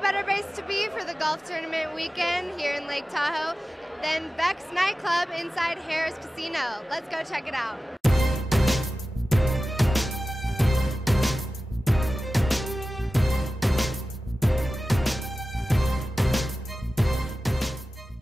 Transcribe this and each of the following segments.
better place to be for the golf tournament weekend here in Lake Tahoe than Vex nightclub inside Harrah's Casino. Let's go check it out.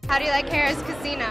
How do you like Harrah's Casino?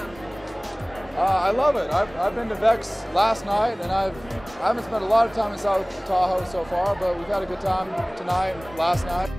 Uh, I love it. I've, I've been to Vex last night, and I've I haven't spent a lot of time in South Tahoe so far, but we've had a good time tonight and last night.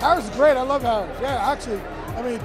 Harrah's is great. I love Harrah's. Yeah, actually, I mean,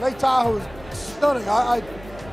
Lake Tahoe is stunning. I, I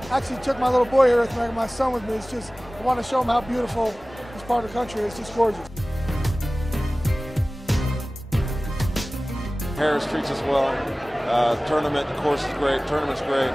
actually took my little boy here with me, my son with me. It's just, I want to show him how beautiful this part of the country is. It's just gorgeous. Harrah's treats us well. Uh, tournament, the course is great. Tournament's great.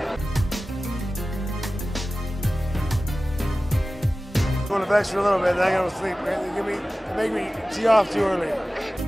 Going to vex for a little bit, then I go to sleep. They give me, they make me tee off too early.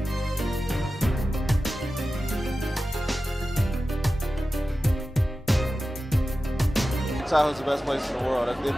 Tahoe's the best place in the world. If,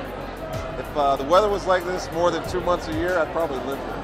if uh, the weather was like this more than two months a year, I'd probably live here.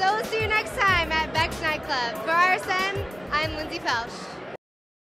So we'll see you next time at Vex Nightclub. For RSN, I'm Lindsey Felsch.